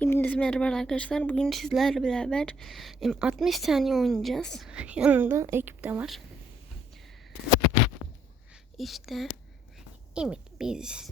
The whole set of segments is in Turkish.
Hepinize merhaba arkadaşlar. Bugün sizlerle beraber em, 60 saniye oynayacağız. Yanında ekip de var. İşte evet biz.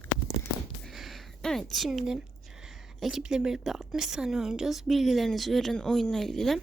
Evet şimdi ekiple birlikte 60 saniye oynayacağız. Bilgilerinizi verin oyunla ilgili.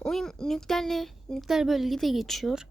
Oyun nükleerle nükleer bölgede geçiyor.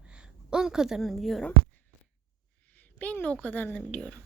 Onun kadarını biliyorum. Ben de o kadarını biliyorum.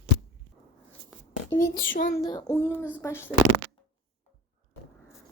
Evet şu anda oyunumuz başladı.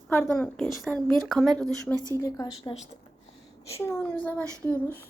Pardon arkadaşlar bir kamera düşmesiyle karşılaştık. Şimdi oyunumuza başlıyoruz.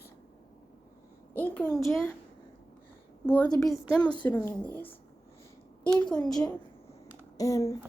İlk önce bu arada biz demo sürümündeyiz. İlk önce em,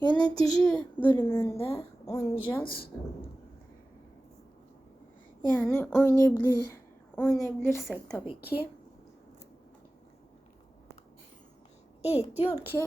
yönetici bölümünde oynayacağız. Yani oynayabilir oynayabilirsek tabii ki. Evet diyor ki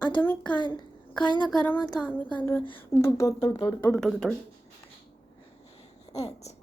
atomik kayn kaynak arama tahmin kadro Evet.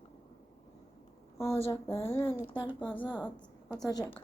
Alacaklarının örnekler fazla at, atacak.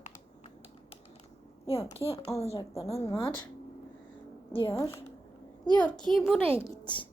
Diyor ki alacakların var. Diyor. Diyor ki buraya git.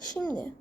Şimdi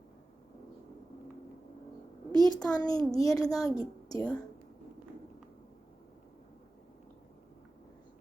bir tane diğeri daha git diyor.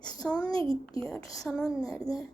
Salona git diyor. Salon nerede?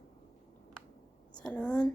Salon.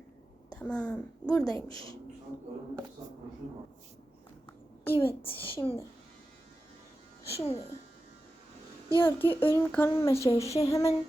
Tamam. Buradaymış. Evet. Şimdi. Şimdi. Diyor ki ölüm kanun meselesi. Hemen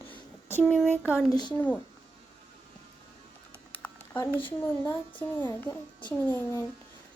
Kimi ve kardeşini bul. Kardeşim burada. Kimi nerede? Kimi nerede?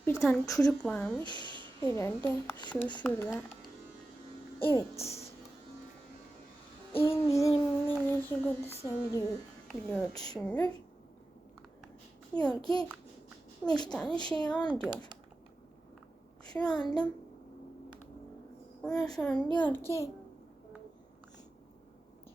Bir tane çocuk varmış. Herhalde şu şurada. Evet. Evin düzeninin yaşı kodisini biliyor, biliyor düşünür. Diyor ki beş tane şey al diyor. Şunu aldım. Ondan sonra diyor ki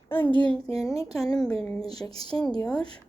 önceliklerini kendin belirleyeceksin diyor.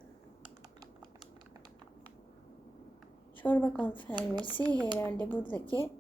Çorba konferansı herhalde buradaki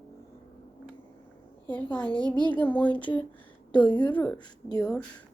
bir aileyi bir gün boyunca doyurur diyor.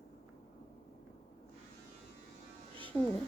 Şimdi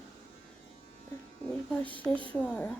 birkaç şey şu ara.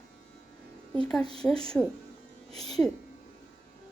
Birkaç şey şu. Şu.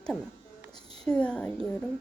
Tamam. Suyu alıyorum.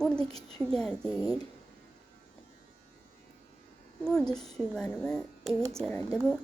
Buradaki tüyler değil. Burada su var mı? Evet herhalde bu.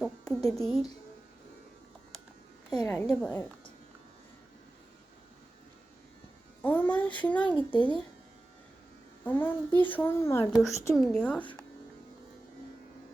Yok bu da değil. Herhalde bu evet. Orman şuna git dedi. Ama bir sorun var coştum diyor.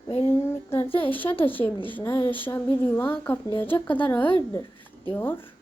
Belirli miktarda eşya taşıyabilirsin. Her eşya bir yuva kaplayacak kadar ağırdır diyor.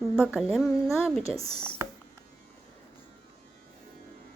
Bakalım ne yapacağız.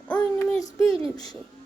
Oyunumuz böyle bir şey.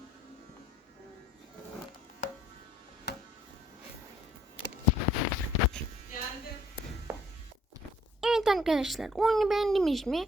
Evet arkadaşlar oyunu beğendiniz mi?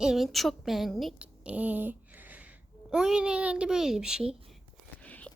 Evet çok beğendik. Ee, oyun herhalde böyle bir şey.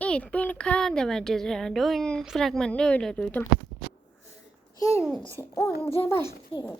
Evet böyle karar da vereceğiz herhalde. Oyunun fragmanında öyle duydum. Her neyse oyunumuza başlıyor.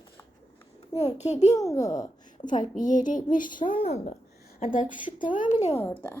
Diyor ki bingo. Ufak bir yeri ve sonunda. Hatta küçük tema bile orada.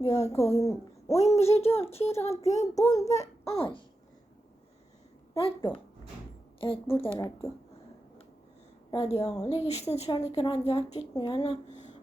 Diyor ki oyun, oyun bize diyor ki radyoyu bul ve al. Radyo. Evet burada radyo. Radyo aldık. İşte dışarıdaki radyo açık mı? Yani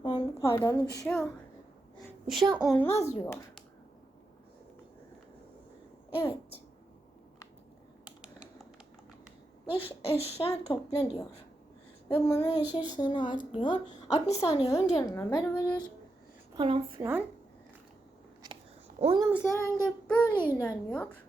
yani faydalı bir şey yok. Bir şey olmaz diyor. Evet. Beş eşya topla diyor. Ve bunu eşya sana ait diyor. 60 saniye önceden haber verir. Falan filan. Oyunumuz herhalde böyle ilerliyor.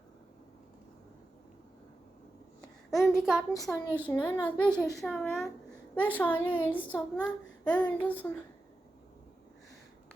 Önümüzdeki 60 saniye içinde en az 5 eşya veya 5 aile üyesi topla ve öldü sonra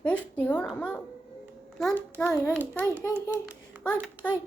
5 diyor ama lan hayır hayır hayır hayır hayır hayır hayır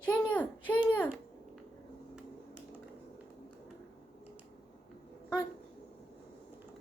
şey diyor şey diyor Ay.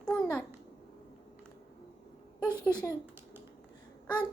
Bunlar. Üç kişi. Ay.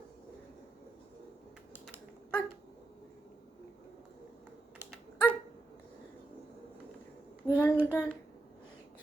Güzel.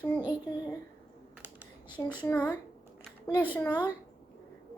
Şimdi ilk Şimdi şunu al. Bir de şunu al.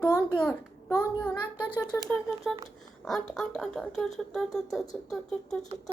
Don diyor. Don diyor. At at at at at at. At at at at at at at at at at at at at at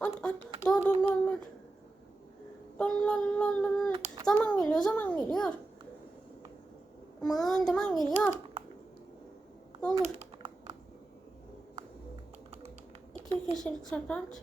at. At. Dur dur dur dur. Dur dur dur dur. Zaman geliyor zaman geliyor. Aman zaman geliyor. Ne olur. İki kişilik satranç.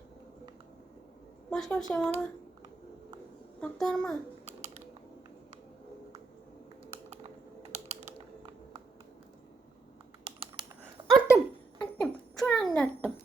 Başka bir şey var mı? Aktarma. Attım. Attım. Şu anda attım.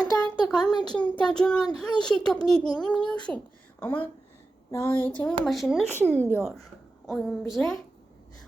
İnternette kalmak için ihtiyacın olan her şeyi topladığını biliyorsun. Ama daha eğitimin başındasın diyor oyun bize.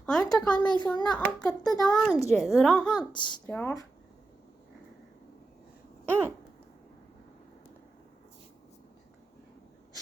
Hayatta kalmak zorunda alt katta devam edeceğiz. Rahat diyor. Evet.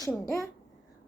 Şimdi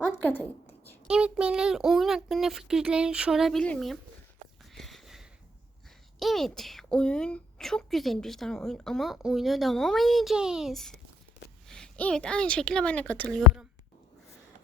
alt kata gittik. Evet beyler oyun hakkında fikirlerini sorabilir miyim? Evet oyun çok güzel bir tane oyun ama oyuna devam edeceğiz. Evet aynı şekilde ben de katılıyorum.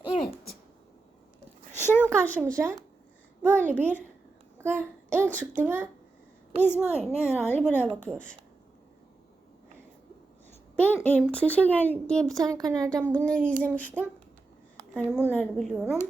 Evet. Şimdi karşımıza böyle bir el çıktı ve biz böyle herhalde buraya bakıyoruz. Ben em, Sese Gel diye bir tane kanaldan bunları izlemiştim. Yani bunları biliyorum.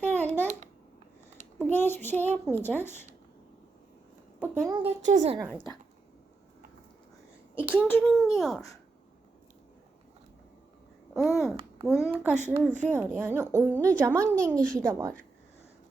Herhalde bugün hiçbir şey yapmayacağız. Bugün geçeceğiz herhalde. İkinci gün diyor. Aa, bunun karşılığı duruyor. Yani oyunda zaman dengesi de var.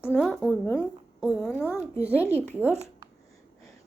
Bunu oyunun oyunu güzel yapıyor.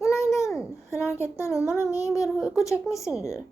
Günaydın. Felaketten umarım iyi bir uyku çekmişsinizdir.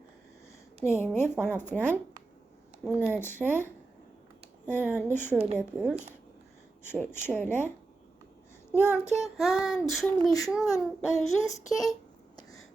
Ne mi falan filan. Bunlar ise herhalde şöyle yapıyoruz. Şöyle, şöyle. Diyor ki ha dışarı bir şunu göndereceğiz ki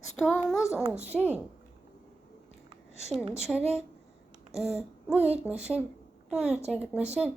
stoğumuz olsun. Şimdi dışarı e, bu gitmesin. Tuvalete gitmesin.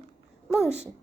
Bu gitsin.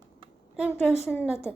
Hem görsün de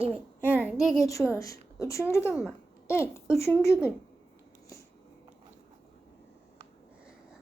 Evet herhalde geçiyoruz. Üçüncü gün mü? Evet üçüncü gün.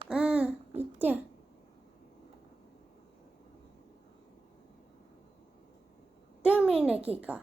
Aa bitti. Dur bir dakika.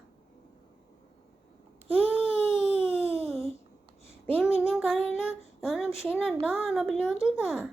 Hii. Benim bildiğim kadarıyla yani bir şeyler daha alabiliyordu da.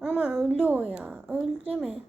Ama öldü o ya. Öldü mi?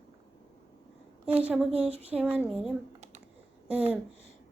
Neyse bugün hiçbir şey vermeyelim. Ee,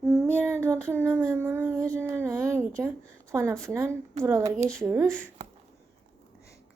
bir an rotunda memurun yüzüne ne güce falan filan buraları geçiyoruz.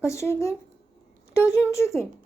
Kaçıncı gün? Dördüncü gün.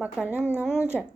Bakalım ne olacak.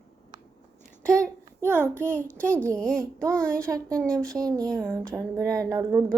Te diyor ki Teddy doğa şeklinde bir şey diyemiyorum. Birer lallulul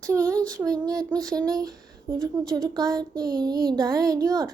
Teenage ve niyetmiş yerine çocuk mu çocuk gayet iyi idare ediyor.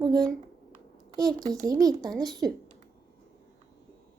Bugün herkese bir tane su.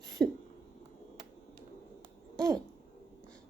Su. Evet.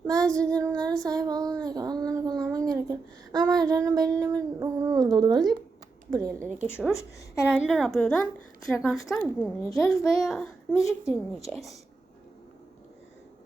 Bazı durumlara sahip olarak onları kullanman gerekir. Ama canı belli bir buraya geçiyoruz. Herhalde radyodan frekanslar dinleyeceğiz veya müzik dinleyeceğiz.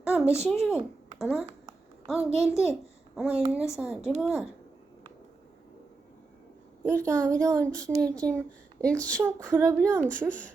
Ha, beşinci gün ama Aa, geldi ama eline sadece bu var. Diyor ki abi de onun için iletişim, kurabiliyormuşuz.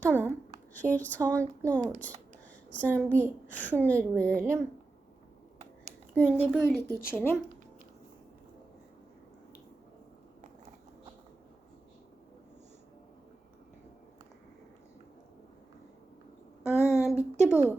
Tamam. Şey sağlıklı oldu. Sana bir şunları verelim. Günde böyle geçelim. Bitti bu.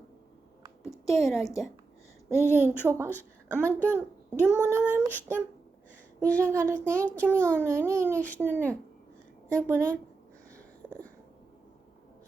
Bitti herhalde. Vizyon çok az. Ama dün, dün buna vermiştim. Vizyon karakterin tüm yorumlarını iyileştirir. Tek bunun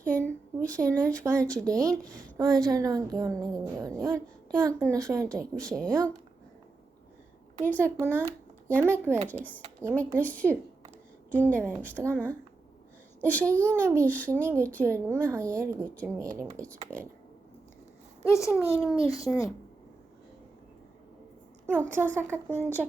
sen bir şeyler şikayetçi değil. Dolayısıyla hangi yoluna gidiyor diyor. hakkında söyleyecek bir şey yok. Bir tek buna yemek vereceğiz. Yemekle su. Dün de vermiştik ama. Dışarı yine bir işini götürelim mi? Hayır götürmeyelim götürmeyelim. Götürmeyelim bir işini. Yoksa sakatlanacak.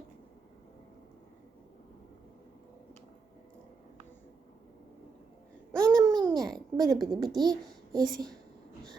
Benim milyar. Bıdı bıdı bıdı. Neyse.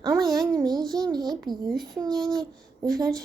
Ama yani meyceğini hep yiyorsun yani. Birkaç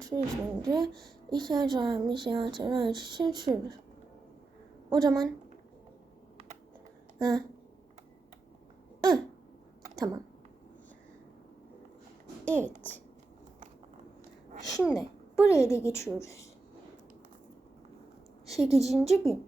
süreçlerinde ihtiyaç vermiş hayatını için sürür. O zaman ha. Ha. Tamam. Evet. Şimdi buraya da geçiyoruz. 8. gün.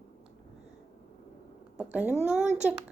Bakalım ne olacak.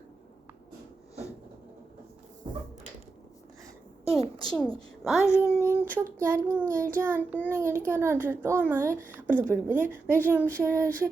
Evet şimdi var günlüğün çok gergin geleceği altına gereken harcırda olmaya burada böyle böyle ve şimdi şey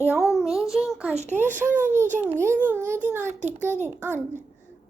ya Mecin kaç kere söyleyeceğim gelin gelin artık gelin al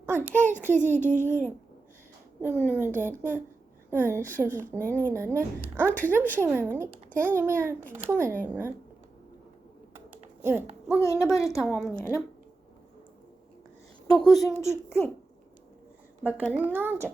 al. Herkese yedirelim ne ne ne? Ne ne ne şey ne? Ne ama teze bir şey vermedik. Teze bir yer su verelim lan. Evet bugün de böyle tamamlayalım. Dokuzuncu gün. Bakalım ne olacak?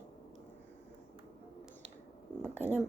Bakalım.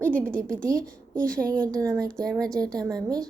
Bidi bidi bidi. Bir şey gönderemekler becerememiş.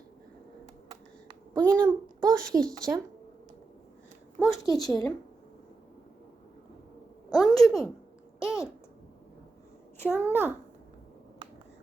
Bugün boş geçeceğim. Boş geçelim. 10. gün. Evet. Şu anda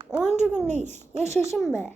10. gündeyiz. Yaşasın be.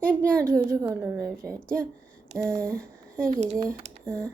Hep bir çocuk olur özellikle. Ee, herkese e,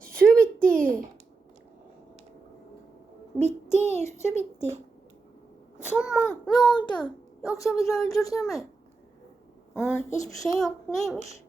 su bitti. Bitti, su bitti. Sonma, ne oldu? Yoksa bizi öldürdü mü? Aa, hiçbir şey yok. Neymiş?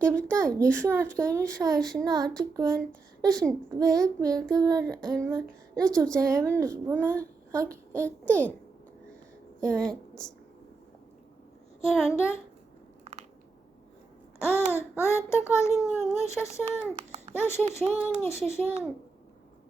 Tebrikler. Yeşil askerinin sayesinde artık güvenlisin ve birlikte bir elma ne tutabiliriz. Bunu hak ettin. Evet. Herhalde Aa, hayatta kaldın yaşasın. Yaşasın, yaşasın.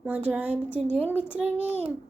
Macerayı bitir diyor, bitirelim.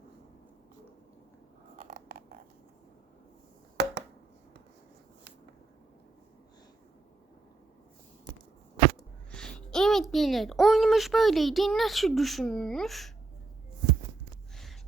Beyler, oyunumuz böyleydi. Nasıl düşündünüz?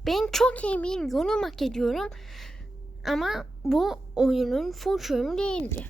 Ben çok iyi bir yorum hak ediyorum. Ama bu oyunun full çözümü değildi.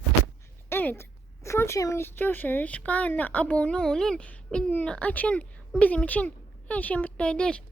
Evet, full çözümünü istiyorsanız kanala abone olun. Bildirimleri açın. Bizim için her şey mutlu eder.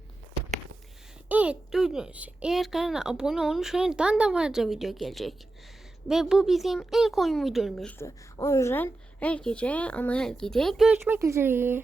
Evet duydunuz. Eğer kanala abone olursanız daha da fazla video gelecek. Ve bu bizim ilk oyun videomuzdu. O yüzden herkese ama herkese görüşmek üzere.